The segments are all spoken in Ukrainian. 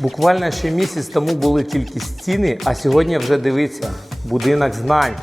Буквально ще місяць тому були тільки стіни, а сьогодні вже дивиться будинок знань.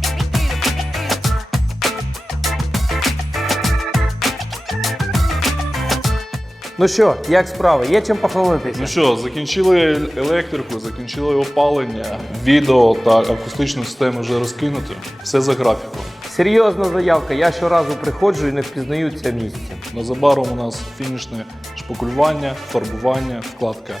Ну що, як справи? Є чим похвалитися? Ну що, закінчили електрику, закінчили опалення, відео та акустичну систему вже розкинуті. Все за графіком. Серйозна заявка. Я щоразу приходжу і не впізнаю це місце. Незабаром у нас фінішне шпаклювання, фарбування, вкладка е,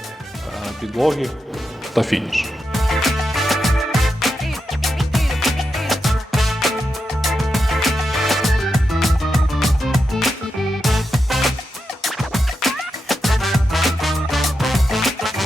підлоги та фініш.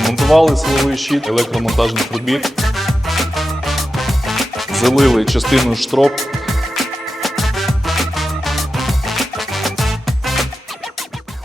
Змонтували силовий щит електромонтажних робіт, залили частину штроп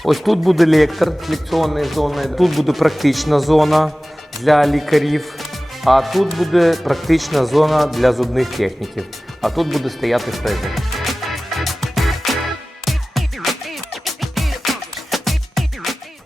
Ось тут буде лектор лекційної зони, тут буде практична зона для лікарів, а тут буде практична зона для зубних техніків. А тут буде стояти фрезер.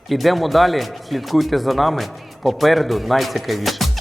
Ідемо далі, слідкуйте за нами. Попереду найцікавіше.